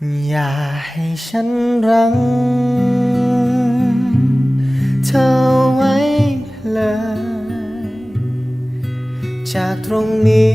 อย่าให้ฉันรัง เธอไว้เลย จากตรงนี้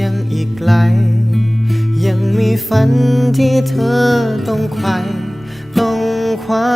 ยังอีกไกล ยังมีฝันที่เธอต้องไขว่ต้องคว้า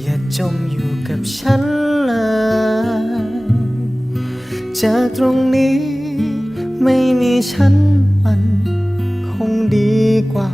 อย่าจมอยู่กับฉันเลย จากตรงนี้ไม่มีฉันมัน กว่า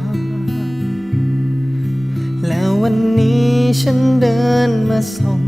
แล้ววันนี้ฉันเดินมาส่ง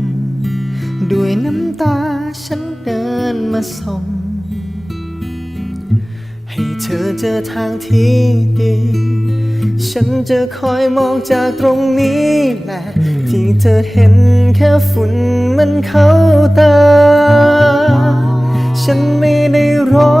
ด้วยน้ำตาฉันเดินมาส่ง ให้เธอเจอทางที่ดี ฉันจะคอยมองจากตรงนี้แหละ ที่เธอเห็นแค่ฝุ่นมันเข้าตา ฉันไม่ได้ร้อง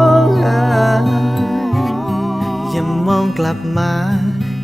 ไห้ อย่ามองกลับมา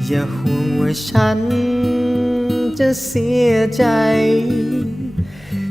อย่าห่วงว่าฉันจะเสียใจ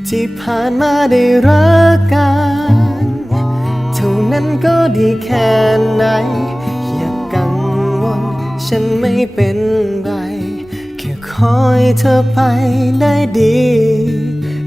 ที่ผ่านมาได้รักกันเท่านั้นก็ดีแค่ไหน อย่ากังวลฉันไม่เป็นไร แค่คอยเธอไปได้ดี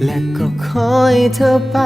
และก็คอยเธอไป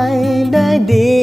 ได้ดี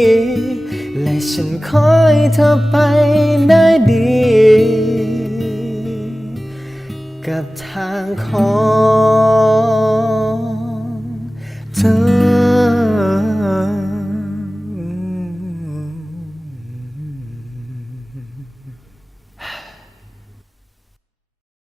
และฉันคอยเธอไปได้ดี กับทางของ